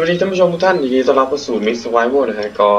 วัสดีท่านผู้ชมทุกท่านยินดีต้อนรับเข้าสู่มิสไวโวนะฮะก็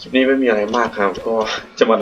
คลิปนี้ไม่มีอะไรมากครับก็จะมา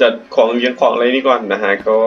จัดของเลี้ยงของอะไรนี่ก่อนนะฮะก็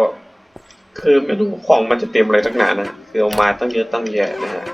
คือไม่รู้ของมันจะเต็มอะไรตั้งหนานะคือเอามาตั้งเยอะตั้งแยะนะฮะ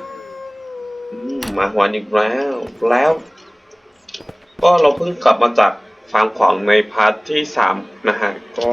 มาหวานอีกแล้วแล้ว ก็เราเพิ่งกลับมาจากฟาร์มของในพาร์ทที่สามนะฮะก็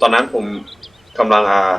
ตอนนั้นผมกำลังอ่า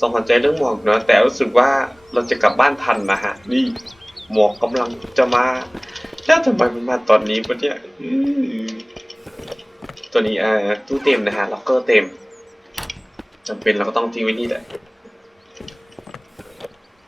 สองหัวใจเรื่องหมอกนะแต่รู้สึกว่า เราจะกลับบ้านทันนะฮะ นี่หมอกกำลังจะมา แล้วทำไมมันมาตอนนี้ปะเนี่ยตัวนี้อ่าตู้เต็มนะฮะล็อกเกอร์เต็มจำเป็นเราก็ต้องทิ้งไว้นี่แหละ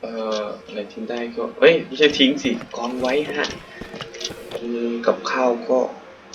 เอ่ออะไรทิ้งได้ก็เอ้ยไม่ใช่ทิ้งสิกองไว้ฮะกับข้าวก็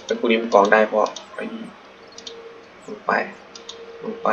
ไอ้พวกนี้มันกองได้เพราะไอ้ลงไปลงไป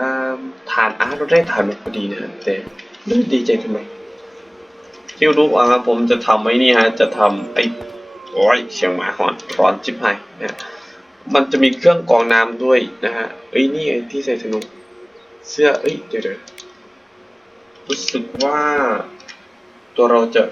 อ่าฐานอาร์ตเราได้ฐานมาพอดีนะฮะแต่ ไม่รู้ดีใจทำไมที่รู้ว่าผมจะทำไอ้นี่ฮะ จะทำไอ้โอ้ยเชียงหมาหอนร้อนจิบหายนะฮะมันจะมีเครื่องกรองน้ำด้วยนะฮะเอ้ยนี่ไอ้ที่ใส่ธนูเสื้อเอ้ยเดี๋ยวเดี๋ยวรู้สึกว่าตัวเราจะ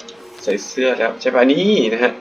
ใส่เสื้อแล้วใช่ปะนี่นะฮะ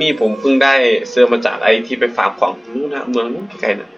นี่ผมเพิ่งได้เสื้อมาจากไอ้ที่ไปฟาร์มของนู้นนะเมืองนู้นไกลๆนะ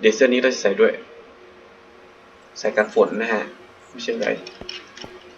เดี๋ยวเสื้อนี้เราจะใส่ด้วย ใส่กันฝนนะฮะ ไม่ใช่ไร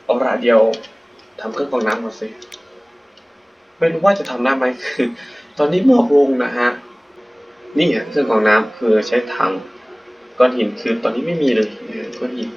เอาละเดียวทำเครื่องกรองน้ำก่อนสิไม่รู้ว่าจะทำได้ไหมคือ ตอนนี้หมอกลงนะฮะ นี่ฮะเครื่องกรองน้ำคือใช้ถังก้อนหินคือตอนนี้ไม่มีเลยก้อนหิน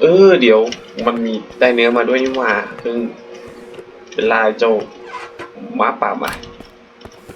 เออเดี๋ยวมันมีได้เนื้อมาด้วยนี่หว่าเพิ่งเป็นลายเจ้าหมาป่ามา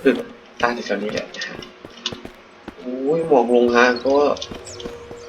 คือตาที่แถวนี้แหละฮะโอ้ยหมอกลงฮะก็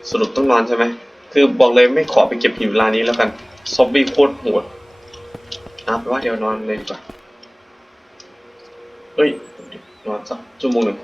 สรุปต้องนอนใช่ไหม คือบอกเลยไม่ขอไปเก็บหินเวลานี้แล้วกัน ซอมบี้โคตรโหดเอาเป็นว่าเดี๋ยวนอนเลยดีกว่า เฮ้ย นอนสักชั่วโมงหนึ่ง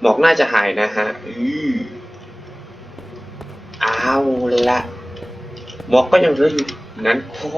หมอกน่าจะหายนะฮะ อือเอาละหมอกก็ยังเหลืออยู่ นั้นก็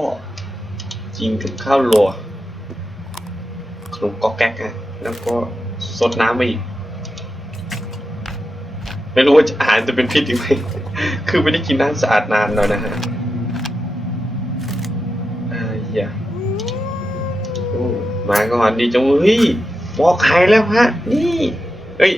กินกับข้าวโลขนมก๊อกแก๊กอะแล้วก็สดน้ำมาอีก ไม่รู้ว่าอาหารจะเป็นพิษหรือไม่คือไม่ได้กินน้ำสะอาดนานแล้วนะฮะอ่าอย่าโอ้มาก่อนดีจังเฮ้ยบอกใครแล้วฮะ นี่เฮ้ย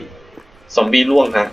ซอมบี้ล่วงฮะ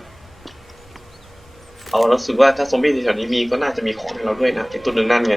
เอารู้สึกว่าถ้าซอมบี้แถวนี้มีก็น่าจะมีของให้เราด้วยนะไอตัวหนึ่งนั่นไง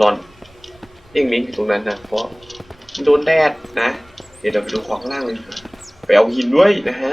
นอนเด้งลิงอยู่ตรงนั้นนะเพราะโดนแดดนะ เดี๋ยวเราไปดูของล่างเลยไปเอาหินด้วยนะฮะ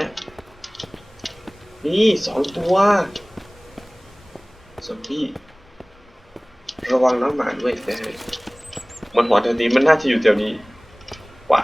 นี่สองตัวซอมบี้ระวังน้องหมาด้วยนะฮะมันหัวแถวนี้มันน่าจะอยู่แถวนี้กว่า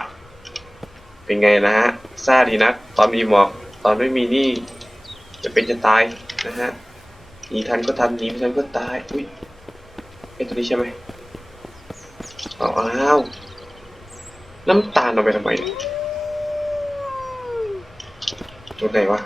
เป็นไงนะฮะซาดีนะตอนมีหมอกตอนไม่มีนี่ จะเป็นจะตายนะฮะหนีทันก็ทันหนีไม่ทันก็ตายอุ้ยไอตัวนี้ใช่ไหมเอาอ้าวน้ำตาลเอาไปทำไมเนี่ยตัวไหนวะ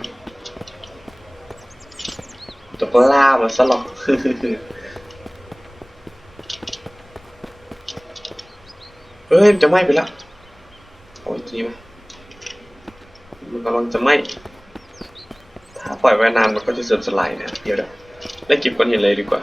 จะก็ล่ามันซะหรอกเฮ้ยมันจะไหม้ไปแล้วโอ้ยจีไหมมันกำลังจะไหม้ถ้าปล่อยไว้นานมันก็จะเสื่อมสลายนะเดี๋ยวเดี๋ยวแล้เก็บก้อนหินเลยดีกว่า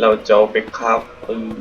เราจะเอาไปคาบเออ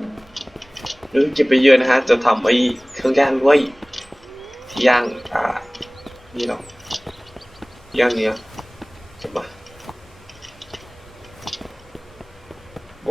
หรือเก็บไปเยอะนะฮะ จะทำไอ้เครื่องย่างด้วยที่ย่างอ่านี่เนาะย่างเนี้ยเก็บมา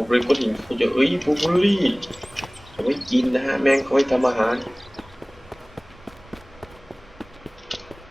บอกเลยก้อนหินเขาจะเอ้ยบูเบอรี่เอาไว้กินนะฮะแมงเขาไว้ทำอาหาร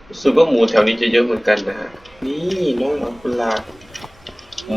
รู้สึกว่าหมูแถวนี้จะเยอะเหมือนกันนะฮะนี่น้องอักุลา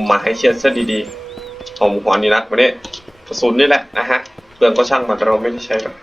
มาให้เชียร์ซะดีๆหอมหวานนี่นักมาเนี่ยกระสุนนี่แหละนะฮะเปลืองก็ช่างมันแต่เราไม่ได้ใช้หรอก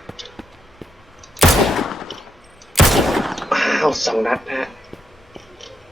อ้าวสองนัดนะฮะ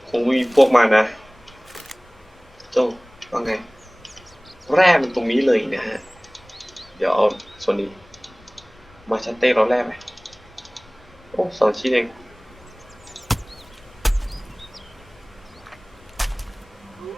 คงไม่มีพวกมานะโจ้ว่าไง แร่มันตรงนี้เลยนะฮะ เดี๋ยวเอาส่วนนี้ มาชัตเต้เราแร่ไหมโอ้สองชิ้นเอง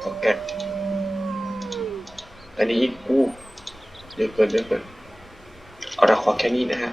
ขอแกะอันนี้อีกอู้เยอะเกินเยอะเกินเอาเราขอแค่นี้นะฮะ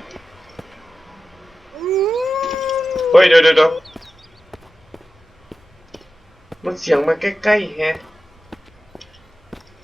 เฮ้ยเดี๋ยวเดี๋ยวเดี๋ยวมันเสียงมาใกล้ๆแฮะ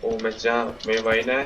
โอ้แม่เจ้าไม่ไหวนะ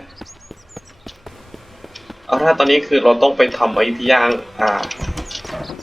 เอาถ้าตอนนี้คือเราต้องไปทำไอ้ที่ย่างอ่า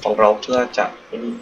ของเราเพื่อจะไอ้นี่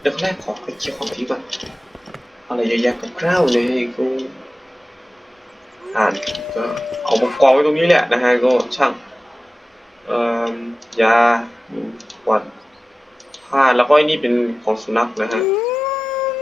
เดี๋ยวแรกขอไปเช็คของที่ก่อนอะไรเยอะแยะกับข้าวเลยกูอ่านก็เอามากองไว้ตรงนี้แหละนะฮะก็ช่างเอ่อยาขวดผ้าแล้วก็ไอ้นี่เป็นของสุนัขนะฮะ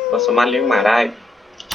เราสามารถเลี้ยงหมาได้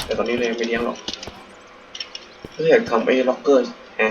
แต่ตอนนี้เรายังไม่เลี้ยงหรอก เพื่อยากทำไอ้ล็อกเกอร์ฮะ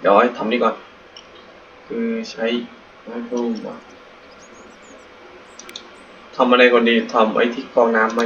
เดี๋ยวทำนี่ก่อน คือใช้ไมโครวะทำอะไรก่อนดีทำไอ้ที่กองน้ำไหม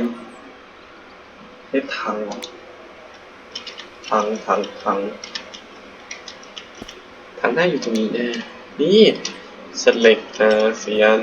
ให้ถังถังถังถังถังหน้อยู่ตรงนี้แน่นี่สเหล็กนะเสียน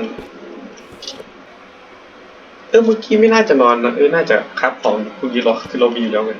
เออเมื่อกี้ไม่น่าจะนอนนะเออน่าจะครับของคุณยีรอคือเรามีอยู่แล้วไง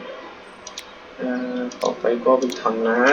ต่อไปก็เป็นถังน้ำ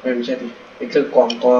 ไม่ไม่ใช่ดิเป็นเครื่องกรองก็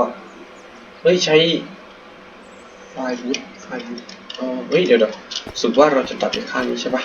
เฮ้ยใช้ไฟวุดไฟวุดเออเฮ้ยเดี๋ยวเดี๋ยวสุดว่าเราจะตัดไปข้างนี้ใช่ปะ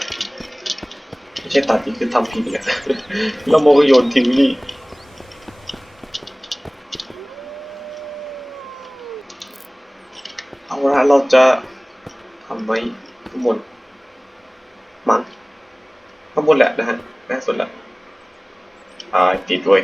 ไม่ใช่ตัดนี่คือทำผิดเนี่ยแล้วโมก็โยนทิ้งนี่เอาละเราจะทำไว้ข้างบนมั้ง ข้างบนแหละนะฮะน่าสุดละอ่าติดด้วย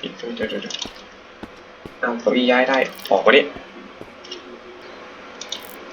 ติดด้วยเดี๋ยวเดี๋ยวเดี๋ยวเอาเก้าอี้ย้ายได้ออกมาดิ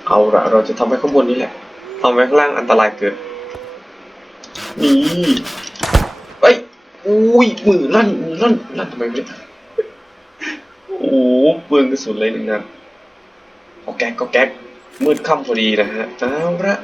เอาละเราจะทำไว้ข้างบนนี้แหละทำไว้ข้างล่างอันตรายเกินนี่เอ้ยอุ้ยมือลั่นมือลั่นลั่นทำไมไม่ได้โอ้โหเปลืองกระสุนเลยหนึ่งนัดก็แก๊กก็แก๊กมืดค่ำพอดีนะฮะเอาละ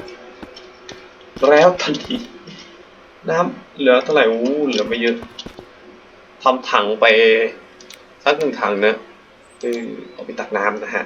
แล้วทันทีน้ำเหลือเท่าไหร่อู้เหลือไม่เยอะทำถังไปสักหนึ่งถังนะเออเอาไปตักน้ำนะฮะ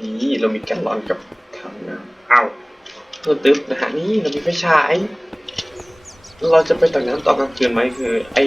นี่เรามีแกลลอนกับถังน้ำเอาเพิ่มตึ๊บนะฮะนี่เรามีไฟฉายเราจะไปตักน้ำตอนกลางคืนไหมคือ ไอ้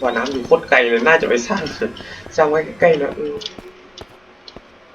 บ่อน้ำอยู่โคตรไกลเลยน่าจะไปสร้าง สร้างไว้ใกล้ๆนะเออ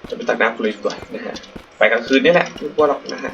จะไปตักน้ำกันเลยดีกว่านะฮะ ไปกลางคืนนี่แหละไม่กลัวหรอกนะฮะ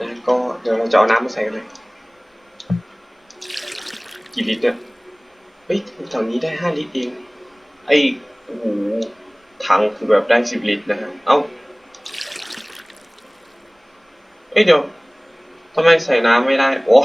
นะก็เดี๋ยวเราจะเอาน้ำมาใส่กันเลยกี่ลิตรเนี่ย เฮ้ยถังนี้ได้ห้าลิตรเอง ไอ้โอ้โหถังคือแบบได้สิบลิตรนะฮะ เอ้าเอ้ยเดี๋ยวทำไมใส่น้ำไม่ได้ โอ้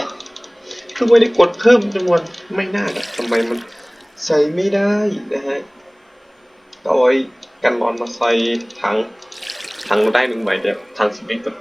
คือไม่ได้กดเพิ่มจำนวน ไม่น่าทำไมมัน ใส่ไม่ได้นะฮะก็เอาไอ้กันร้อนมาใส่ถังถังเราได้หนึ่งใบเดียวถังสิบลิตร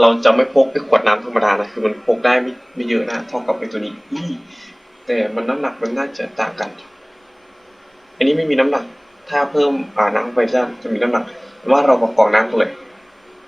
เราจะไม่พกไอ้ขวดน้ำธรรมดานะคือมันพกได้ไม่ไม่เยอะนะเท่ากับไอ้ตัวนี้แต่มันน้ำหนักมันน่าจะต่างกัน อันนี้ไม่มีน้ำหนัก ถ้าเพิ่มอ่าน้ำไปจะจะมีน้ำหนักว่าเราประกองน้ำกันเลย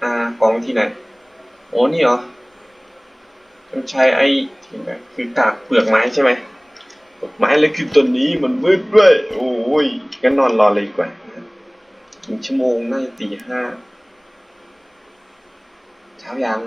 อ่ากองที่ไหนโอ้นี่เหรอมันใช้ไอ้ที่แบบคือกากเปลือกไม้ใช่ไหม เปลือกไม้เลยคือตัวนี้มันมืดด้วย โอ้ยงั้นนอนรอเลยดีกว่าหนึ่งชั่วโมงน่าจะตีห้าเช้ายัง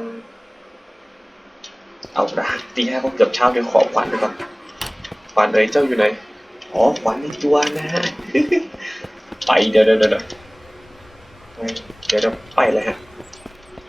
เอาละตีห้าก็เกือบเช้าเดี๋ยวขอขวัญไปก่อนขวัญเอ้ยเจ้าอยู่ไหนอ๋อขวัญในตัวนะฮะไปเดี๋ยวเดี๋ยวเดี๋ยวเดี๋ยวเดี๋ยวเดี๋ยวไปเลยฮะ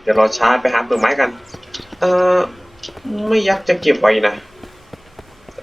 เดี๋ยวรอช้าไปหาเปลือกไม้กัน เอ่อไม่ยักจะเก็บไว้นะ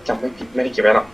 จำไม่ผิดไม่ได้เก็บไว้หรอก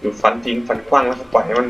อยู่ฟันทิ้งฟันคว้างแล้วก็ปล่อยให้มัน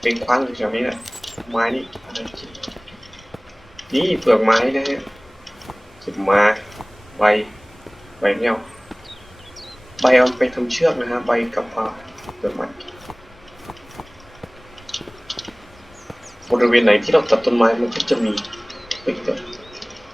เป็นคว้างอยู่แถวนี้แหละไม้นี่อะไรคิดนี่เปลือกไม้นะฮะเก็บมาใบใบเนี่ยใบเอาไปทำเชือกนะฮะใบกับอ่าเปลือกไม้บริเวณไหนที่เราตัดต้นไม้มันก็จะมีเฮ้ยเดี๋ยว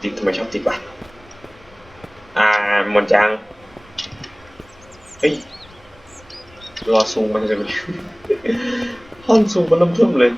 ติดทำไมชอบติดวะอ่าหมดยางเฮ้ย รอซูมมันจะมีห้องซูมมันเริ่มเพิ่มเลย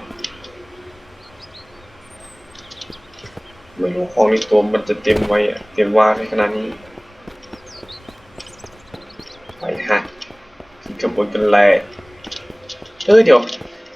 ไม่รู้ของในตัวมันจะเต็มไว้อะเต็มว่าในขนาดนี้ ไปฮะขึ้นข้างบนกันเลยเออเดี๋ยว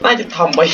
น่าจะทำไว้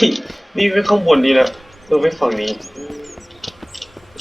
นี่ไว้ข้างบนดีนะเออไว้ฝั่งนี้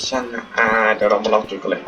ช่างอะอ่าเดี๋ยวเรามาลองจุดกันเลย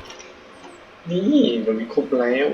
นี่มันมีครบแล้ว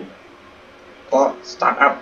ก็สตาร์ทอัพ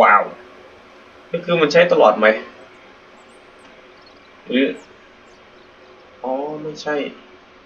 ว้าวก็คือมันใช้ตลอดไหมหรืออ๋อไม่ใช่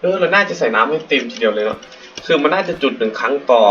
เออเราน่าจะใส่น้ำให้เต็มทีเดียวเลยเนาะคือมันน่าจะจุดหนึ่งครั้งต่อ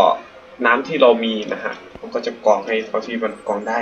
น้ำที่เรามีนะฮะมันก็จะกรองให้เท่าที่มันกรองได้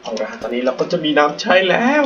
เอาละตอนนี้เราก็จะมีน้ำใช้แล้ว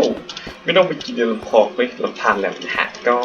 ไม่ต้องไปกินเดี๋ยวลำคอไม่ลำทานแล้วนะฮะก็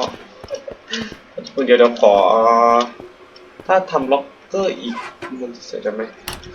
เดี๋ยวเดี๋ยวขอ ถ้าทำล็อก เกอร์อีกมันจะเสร็จได้ไหม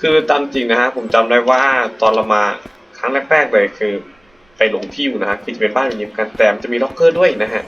คือตามจริงนะฮะผมจำได้ว่าตอนเรามาครั้งแรกๆเลยคือ ไปหลงที่อยู่นะฮะคือจะเป็นบ้านแบบนี้เหมือนกันแต่มันจะมีล็อกเกอร์ด้วยนะฮะ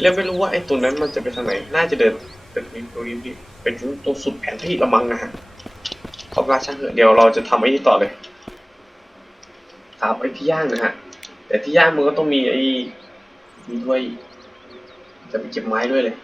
แล้วไม่รู้ว่าไอ้ตัวนั้นมันจะไปทางไหนน่าจะเดินเป็นตรงนี้เป็นตรงสุดแผนที่ละมังนะฮะขอบราช่างเถอะเดี๋ยวเราจะทำไอ้นี่ต่อเลยครับไอ้ที่ย่างนะฮะแต่ที่ย่างมันก็ต้องมีไอ้มีด้วย จะไปเก็บไม้ด้วยเลย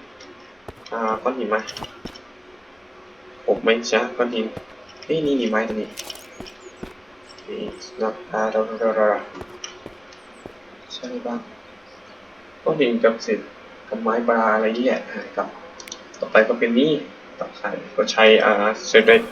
อ่าก้อนหินมา ผมไม่ใช่ก้อนหินเฮ้ยนี่นี่ไม้ตัวนี้นี่นับอ่าเราเราเราเราใช่บ้างก้อนหินกับเศษกับไม้บราอะไรนี่แหละอ่ากับ ต่อไปก็เป็นนี่ตับไข่ก็ใช้อ่าเศษเลก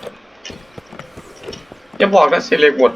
อย่าบอกนะเศษเล็กหมด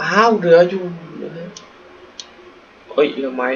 อ้าวเหลืออยู่เฮ้ยเรือไม้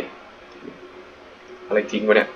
อะไรทิ้งวะเนี่ย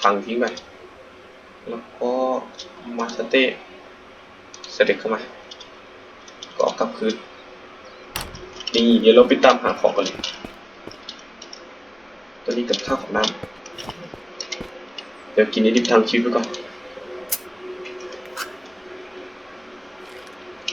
ถังทิ้งไป แล้วก็มาสเต้เสด็จเข้ามาก็เอากลับคืนนี่เดี๋ยวเราไปตามหาของกันเลยตัวนี้กับข้าวของน้ำเดี๋ยวกินนี้ดิบทางชีวิตไปก่อน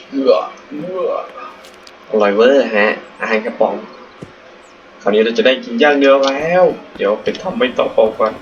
เอือเอืออร่อยเวอร์ฮะ อาหารกระป๋อง คราวนี้เราจะได้กินย่างเนื้อแล้ว เดี๋ยวไปทำไม่ต่อพอก่อน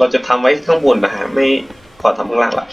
เราจะทำไว้ข้างบนนะฮะ ไม่ขอทำข้างล่างละ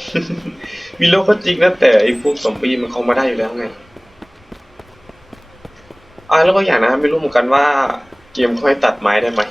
มีโลกก็จริงนะแต่ไอ้พวกซอมบีมันเข้ามาได้อยู่แล้วไงอ่าแล้วก็อย่างนะไม่รู้เหมือนกันว่าเกมเขาให้ตัดไม้ได้ไหม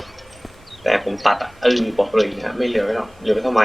แต่ผมตัดอะเออบอกเลยนะฮะไม่เหลือไว้หรอกเหลือไว้ทำไม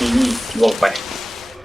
นี่ลงไป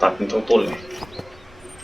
ตัดเป็นต้นต้นเลย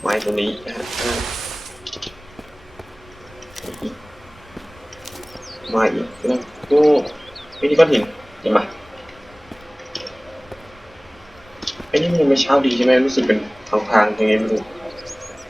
ไม้ตัวนี้มาอีกแล้วก็ ไม่นี่ก้อนหินเห็นไหมไอ้นี่มันยังไม่เช้าดีใช่ไหมรู้สึกเป็นทางทางยังไงไม่รู้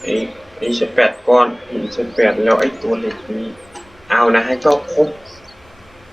ไอ้ไอ้ใช้แปดก้อนหินใช้แปดแล้วไอ้ตัวเหล็กนี้เอานะให้ก็ครบ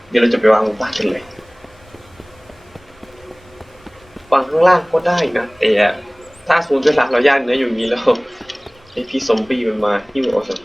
เดี๋ยวเราจะไปวางบ้านกันเลยวางข้างล่างก็ได้นะแต่ถ้าสมมติเวลาเราย่างเนื้ออยู่นี้แล้วไอพี่ซอมบี้มันมาหิ้วเอาซะ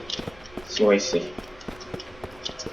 สวยสิ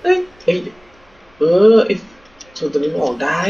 เอ้ยเฮ้ยเออไอ ส่วนตัวนี้มันออกได้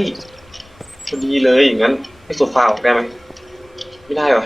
พอดีเลยอย่างนั้นไอโซฟาออกได้ไหมไม่ได้หรอ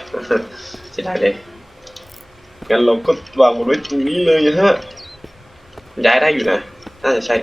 เสียดายเลยงั้นเราก็วางมันไว้ตรงนี้เลยนะฮะย้ายได้อยู่นะน่าจะใช่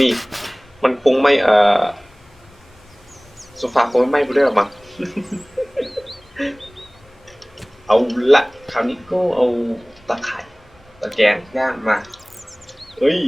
นี่มันคงไม่เอ่อโซฟาคงไม่ไหม้ไปด้วยหรอกมั้งเอาละคราวนี้ก็เอาตะไคร่ตะแกรงย่างมาเฮ้ย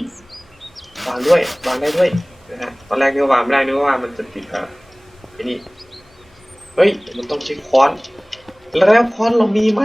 วางด้วยวางได้ด้วย นะฮะตอนแรกนึกว่าวางไม่ได้นึกว่ามันจะติดอะไอ้นี่เฮ้ยมันต้องใช้ค้อน แล้วค้อนเรามีไหม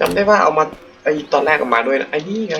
จำได้ว่าเอามาไอตอนแรกเอามาด้วยนะไอ้นี่ไง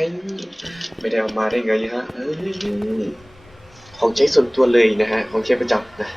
ไม่ได้เอามาได้ไงฮะเอ้ยของใช้ส่วนตัวเลยนะฮะของใช้ประจำนะ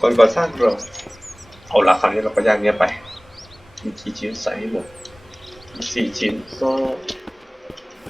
ก่อนก่อสร้างเราเอาละคราวนี้เราก็ย่างเนี้ยไปมีกี่ชิ้นใส่ให้หมดสี่ชิ้นก็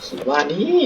สุดว่านี้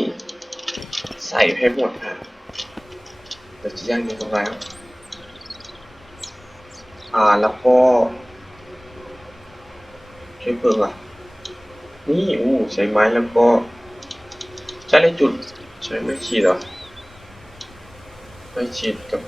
ใส่ให้หมดฮะ เจะย่างเนี้ยตรงแล้วอ่าแล้วก็ใช้เพิงอะ นี่อู้ใช้ไม้แล้วก็ใช้อะไรจุดใช้ไม่ขีดหรอไม่ขีดกับ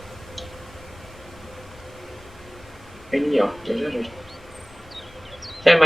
ไอ้นี่เหรอเดี๋ยวเดี๋ยวยใช่ไหม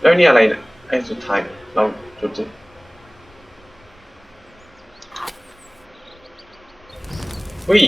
แล้วนี่อะไรเนี่ยไอ้สุดท้ายเราจุดสิ เฮ้ย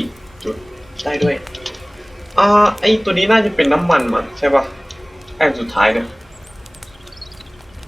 จุดได้ด้วย อ่าไอ้ตัวนี้น่าจะเป็นน้ำมันมันใช่ปะไอ้อันสุดท้ายเนี่ย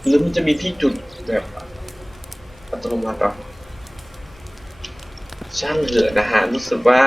หรือมันจะมีที่จุดแบบอัตโนมัติหรอช่างเถอนะฮะรู้สึกว่า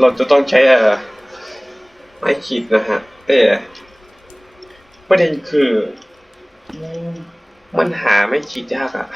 เราจะต้องใช้เอ่อไม้ขีดนะฮะแต่ประเด็นคือมมันหาไม่ขีดยากอะ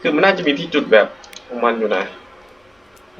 คือมันน่าจะมีที่จุดแบบของมันอยู่นะ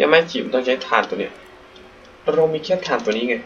ยังไม่ขีดมันต้องใช้ถ่านตัวเนี้ยเรามีแค่ถ่านตัวนี้ไง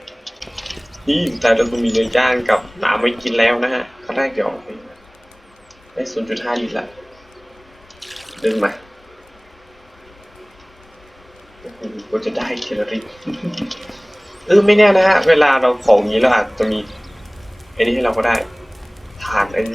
นี่แต่เราต้องมีเนื้อย่างกับน้ำไว้กินแล้วนะฮะขั้นแรกเดี๋ยวไปได้ศูนย์จุดห้าลิตรละดึงมาก็จะได้เทละลิตรเออไม่แน่นะฮะ เวลาเราของนี้เราอาจจะมีไอ้นี่ให้เราก็ได้ทานเออ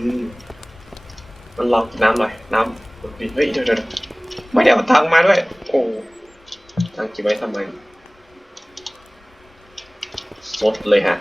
มันลองน้ำหน่อย น้ำเฮ้ยเดี๋ยวเดี๋ยวเดี๋ยวไม่ได้เอาตังมาด้วย โอ้ ตั้งค์เก็บไว้ทำไมสดเลยฮะ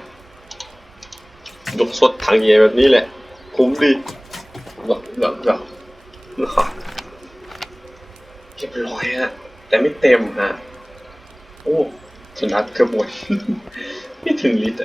ยกสดถังใหญ่แบบนี้แหละ คุ้มดีหวังหวังหวังเรียบร้อยฮะ แต่ไม่เต็มฮะ โอ้สุนัขเกือบหมดไม่ถึงลิตร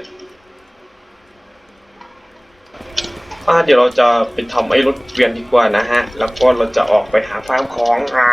อ่าเดี๋ยวเราจะไปทำไอ้รถเกวียนดีกว่านะฮะ แล้วก็เราจะออกไปหาฟาร์มของอ่า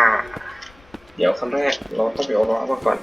เดี๋ยวขั้นแรกเราต้องไปเอาล้อมาก่อน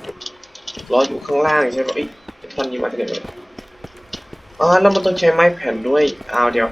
ล้ออยู่ข้างล่างใช่ไหมเอ้ยไอ้ท่อนนี้มาที่ไหนเนี่ยอ๋อแล้วมันต้องใช้ไม้แผ่นด้วยอ้าวเดี๋ยว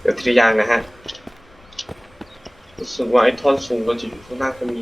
เดี๋ยวทีละอย่างนะฮะรู้สึกว่าไอ้ท่อนสูงเราจะอยู่ข้างล่างก็มี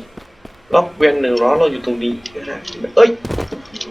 ล็อกเวียนหนึ่งล้อเราอยู่ตรงนี้นะฮะเอ้ย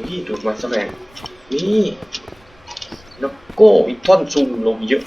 นี่ดูดมาแสดงนี่แล้วก็อีกท่อนซูมลงเยอะ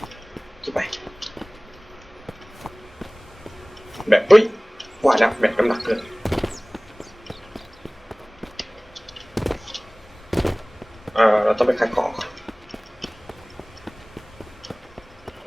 จะไป แบบเอ้ยกว่าแล้วแบบน้ำหนักเกิน เออเราต้องไปคัดกรองก่อน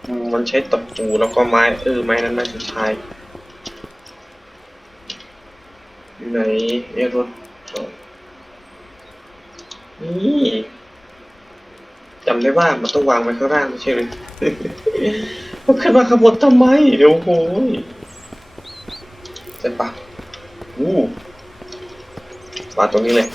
อืมมันใช้ตะปูแล้วก็ไม้เออไม้นั้นไม้สุดท้ายอยู่ไหนเอยรถนี่จำได้ว่ามันต้องวางไว้ข้างล่างไม่ใช่เลยมันขึ้นมาขบวนทำไมเดี๋ยวโอ้ยเสร็จปะอู้วาตรงนี้เลย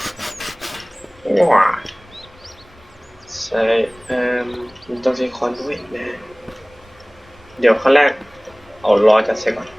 ว้า ใช่เอ่อมันต้องใช้คอนด้วยนะ เดี๋ยวขั้นแรก เอาล้อจัดเสร็จก่อน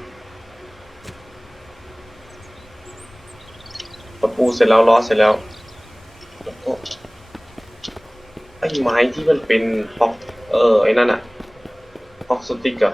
ตะปูเสร็จแล้วล้อเสร็จแล้วแล้วก็ไอ้ไม้ที่มันเป็นฮอกเออไอ้นั่นอะฮอกสติกอะ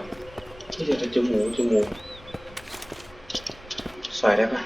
ที่เดี๋ยวจะจมูกจมูกใส่ได้ปะ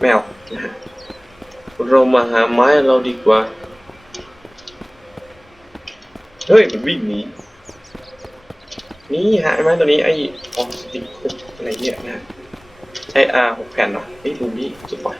แมวนะฮะ เรามาหาไม้เราดีกว่า เฮ้ย มันวิ่งหนีนี่ฮะไอ้ไม้ตัวนี้ไอ้ออกสติกคุกอะไรเนี่ยนะใช้อาหกแผ่นเนาะไอ้รูนี่สุดปล่อย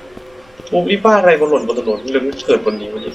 รูนี่บ้าอะไรบนหล่นบนถนนเรื่องเกิดบนนี้วันนี้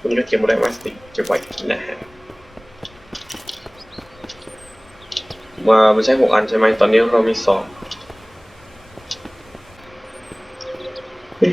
วันนี้ก็เก็บมาได้ไม้สติกเก็บไว้นะฮะมามันใช้หกอันใช่ไหมตอนนี้เรามีสองเฮ้ย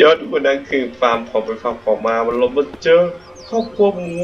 ยอดทุกคนนั่นคือฟาร์มของไปฟาร์มของมา มันลงมาเจอครอบครัวหมู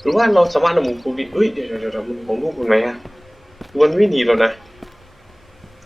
หรือว่าเราสามารถนำหมูฟูดิเอ้ยเดี๋ยวเดี๋ยวเดี๋ยวมันของลูกมันไหมอะมันไม่หนีแล้วนะ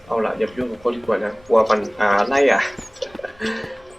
เอาละอย่าไปยุ่งกับเขาดีกว่านะกลัวมันอ่าไล่อะ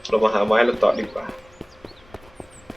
เรามาหาไม้เราต่อดีกว่า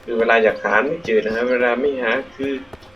คือเวลาอยากหาไม่เจอนะฮะเวลาไม่หาคือ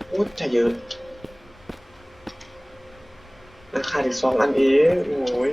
โอ้จะเยอะราคาถึงสองอันเองโอ้ย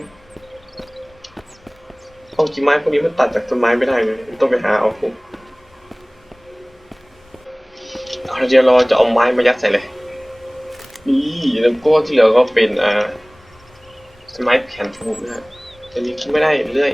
เอากี่ไม้พวกนี้มันตัดจากต้นไม้ไม่ได้เลยต้องไปหาเอาผมเอาเดี๋ยวเราจะเอาไม้มายัดใส่เลย นี่แล้วก็ที่เหลือก็เป็นอ่าไม้แผ่นฟูนะฮะจะมีขึ้ไม่ได้เรื่อย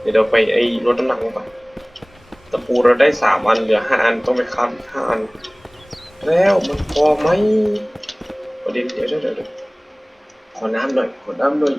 เดี๋ยวเราไปไอ้ลดน้ำหนักลงไปตะปูเราได้สามอันเหลือห้าอันต้องไปคับอีกห้าอัน แล้วมันพอไหมประเด็นเดี๋ยวเดี๋ยวเดี๋ยวขอน้ำหน่อยขอน้ำหน่อย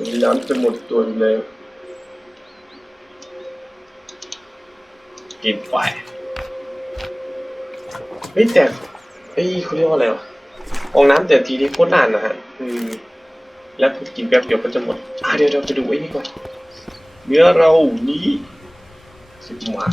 มีน้ำจะหมดตัวอยู่แล้ว กินไปเฮ้ยแต่เฮ้ยเขาเรียกว่าอะไรวะออกน้ำแต่ทีนี้โคตรนานนะฮะ อืม แล้วกินแป๊บเดียวก็จะหมด อะเดี๋ยวเราไปดูไอ้นี่ก่อน เนื้อเรานี้สิบหมา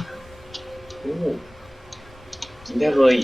โอ้กินได้เลย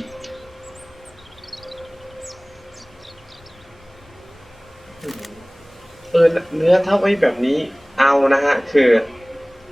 เออเนื้อถ้าไว้แบบนี้เอานะฮะ คือ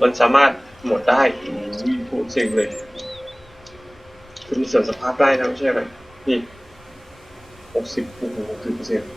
มันสามารถ หมดได้อุ้ยพูดเสียงเลยคือมันเสริมสภาพได้นะไม่ใช่อะไรนี่หกสิบโอ้โหหกสิบเปอร์เซ็นต์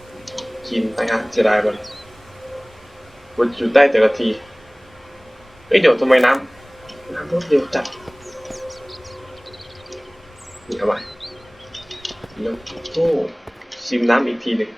กินไปฮะเสียดายมันมันอยู่ใต้แต่ละทีเอ้ยเดี๋ยวทำไมน้ำน้ำรวดเร็วจัดนี่เอาไปแล้วก็ชิมน้ำอีกทีหนึ่ง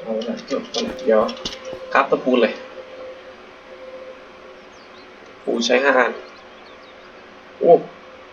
เอาละจบกันเดี๋ยวครับตะปูเลย ปูใช้ห้าอันโอ้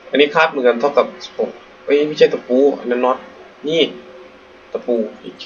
อันนี้คาบเหมือนกันเท่ากับผมเอ้ยไม่ใช่ตะปูอันนั้นน็อตนี่ ตะปูโอเค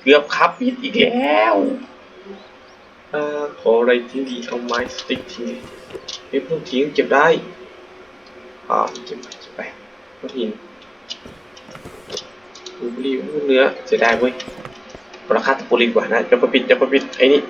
เกือบครับปิดอีกแล้วอ่าขออะไรทิ้งดีเอาไม้สติ๊กทิ้งเฮ้ยพวกทิ้งเก็บได้อ่าเก็บไปเก็บไปพวกหิ นดูบุรีเนื้อเสียดายเว้ยราคาตะปูดีกว่านะจะประปิดจะประปิดไอ้นี่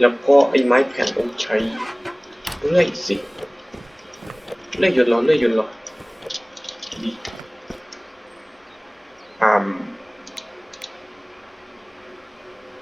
แล้วก็ไอ้ไม้แผ่นต้องใช้เลื่อยสิเลื่อยหยุดเหรอเลื่อยหยุดเหรอดีอ่าม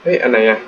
เฮ้ยอันไหนอะ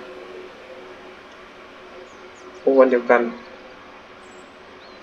โอ้วันเดียวกัน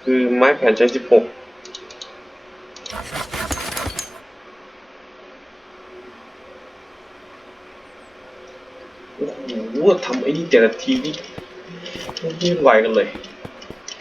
คือไม้แผ่นใช้สิบหกโอ้โหทำไอ้นี่แต่ละทีนี่ไม่ไหวกันเลย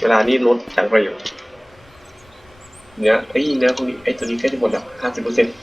เวลานี้ลดจากประโยชน์เนื้อไอ้ยเนื้อพวกนี้ไอ้ตัวนี้ใกล้จะหมดแล้วห้าสิบเปอร์เซ็นต์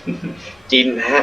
กินนะฮะ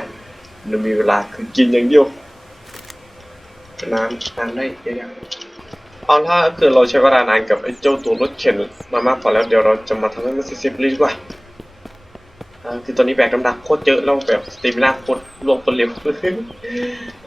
มันมีเวลาคือกินอย่างเดียวนานนานได้เยอะๆ เอาถ้าเกิดเราใช้เวลานานกับไอ้เจ้าตัวรถเข็นมามากพอแล้วเดี๋ยวเราจะมาทำให้มันเสร็จๆเลยดีกว่าอ่าคือตอนนี้แบกน้ำหนักโคตรเยอะแล้วแบบสเตมินาโคตรลงคนเร็ว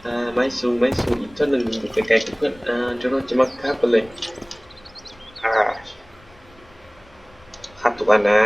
อ่าไม้สูงไม้สูงอีกเท่าหนึ่งอยู่ไกลๆกับเพื่อนอ่าเดี๋ยวเราจะมาคับกันเลยอ่าคับทุกอันนะ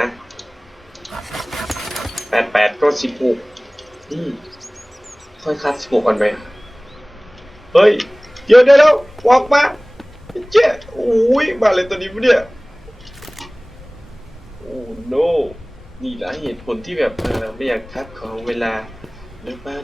แปดแปดก็สิบหกอืมค่อยคัดสิบหกกันไหมเฮ้ยเดี๋ยวได้แล้ววอกมา เจ๊โอ้ยมาเลยตัวนี้ปะเนี่ย โอ้ no นี่แหละเหตุผลที่แบบเออไม่อยากคัดของเวลาเลิกบ้าน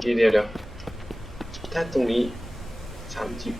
เดี๋ยวเดี๋ยวเดี๋ยวถ้าตรงนี้สามสิบ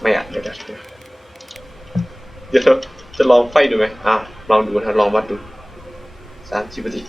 ไม่อะเดี๋ยวเดี๋ยวเดี๋ยวจะลองไฟดูไหมอะลองดูนะลองวัดดูสามสิบนาที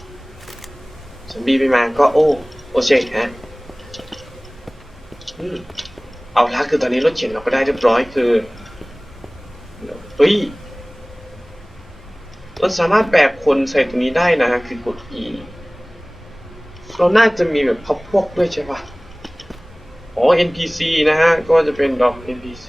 ซอมบี้ไม่มาก็โอ้ โอเชฮะ เอาละคือตอนนี้รถเข็นเราก็ได้เรียบร้อยคือเฮ้ยเราสามารถแบกคนใส่ตรงนี้ได้นะฮะคือกด E เราน่าจะมีแบบพับพวกด้วยใช่ปะอ๋อ NPC นะฮะ ก็จะเป็นดอก NPC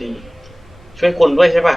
ช่วยคนด้วยใช่ปะ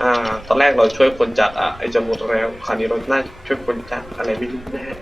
อ่า ตอนแรกเราช่วยคนจากอะไอจำหมดแล้ว คราวนี้เราน่าช่วยคนจากอะไรไม่รู้นะฮะ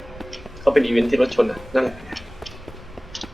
ก็เป็นอีเวนท์ที่รถชนอะ นั่นแหละ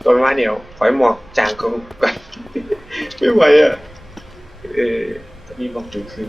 ก็ไม่ว่าเดี๋ยวขอให้หมอกจางก่อนไม่ไหวอะ เออมีบอกอยู่คือ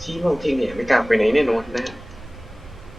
ที่มองเทงเนี่ยไม่กล้าไปไหนแน่นอนนะ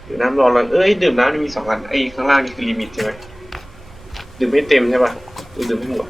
ดื่มน้ำรอแล้วเอ้ยดื่มน้ำนี่มีสองอันไอ้ข้างล่างนี่คือลิมิตใช่ไหมดื่มไม่เต็มใช่ป่ะดื่มไม่หมด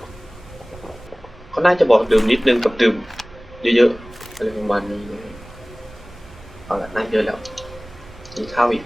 เขาน่าจะบอกดื่มนิดนึงกับดื่มเยอะๆอะไรประมาณนี้เอาละน่าเยอะแล้วกินข้าวอีก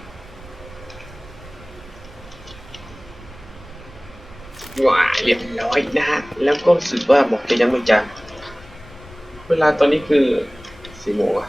ว้าเรียบร้อยนะฮะ แล้วก็รู้สึกว่าหมอกจะยังไม่จางเวลาตอนนี้คือสี่โมงอะ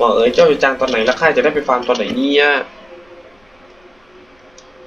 บอกเอ้ยเจ้าจะจางตอนไหนแล้วข้าจะได้ไปฟาร์มตอนไหนเนี่ย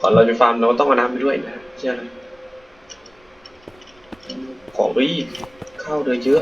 ก่อนเราจะฟาร์มเราต้องเอาน้ำไปด้วยนะเชื่อเลยของรีข้าวเดือเยอะ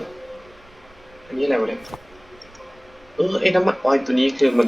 อันนี้อะไรวะเนี่ยเออไอ้น้ำมันออยตัวนี้คือมัน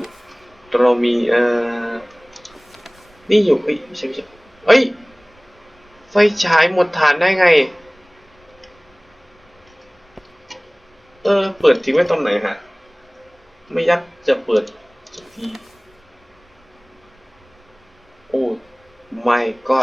เรามีเอ่อนี่อยู่เอ้ยไม่ใช่ไม่ใช่เอ้ย ไฟฉายหมดฐานได้ไง เออ เปิดทิ้งไว้ตอนไหนฮะ ไม่ยักจะเปิดสักที โอ้ไม่ก็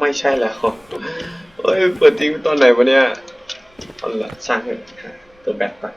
ไม่ใช่แล้วเอ้ย เปิดทิ้งไว้ตอนไหนวะเนี่ยเอาละช่างเถอะเติมแบตก่อน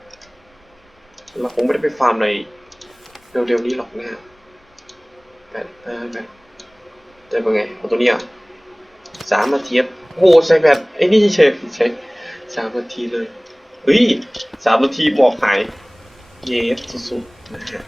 เราคงไม่ได้ไปฟาร์มในเร็วๆนี้หรอกนะฮะแบตเออแบตจะเป็นไงเอาตัวนี้อะ สามนาทีโอ้โหใส่แบตไอ้นี่เฉยใช้สามนาทีเลยเฮ้ยสามนาทีบอกหายเยสสุดๆนะฮะ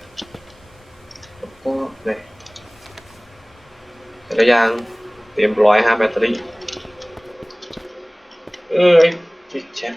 แล้วก็เลยแต่ละอย่างเต็มร้อยฮะแบตเตอรี่เอ้ยแช็ค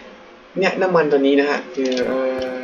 เนี่ยน้ำมันตัวนี้นะฮะคือเออ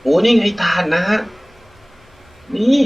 โอ้นี่ไงถ่านนะฮะนี่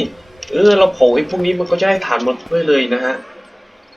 เออเราเผาไอ้พวกนี้มันก็จะได้ถ่านหมดด้วยเลยนะฮะ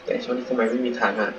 แต่ช่วงนี้ทำไมไม่มีถ่านฮะ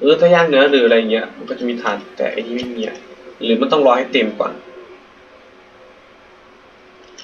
เออถ้าย่างเนื้อหรืออะไรเงี้ยมันก็จะมีทานแต่อันนี้ไม่มีอะหรือมันต้องรอให้เต็มก่อน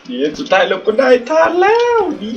เดี๋ยวสุดท้ายเราก็ได้ทานแล้วนี่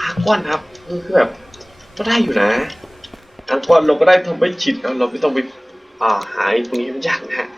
อาก้อนครับเออคือแบบก็ได้อยู่นะอาก้อนเราก็ได้ทำไปฉิดแล้วเราไม่ต้องไปอ่าหาไอ้พวกนี้ให้มันยากนะฮะ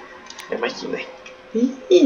เดี๋ยวไม้ขีดหน่อยนี่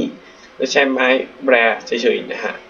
เราใช้ไม้แบรเฉยๆนะฮะส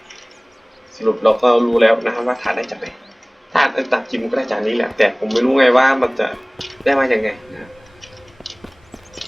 รุปเราก็รู้แล้วนะครับว่าทานได้จากไหนทานต่างๆกินมันก็ได้จากนี้แหละ แต่ผมไม่รู้ไงว่ามันจะได้มาอย่างไงนะครับ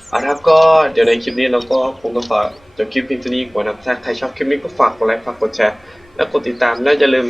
เอาละครับก็เดี๋ยวในคลิปนี้เราก็คงต้องขอจบคลิปเพียงเท่านี้ก่อนนะครับถ้าใครชอบคลิปนี้ก็ฝากกดไลค์ฝากกดแชร์และกดติดตามและอย่าลืม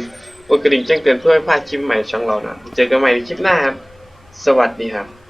กดกระดิ่งแจ้งเตือนเพื่อไม่พลาดคลิปใหม่ช่องเรานะเจอกันใหม่ในคลิปหน้าครับ สวัสดีครับ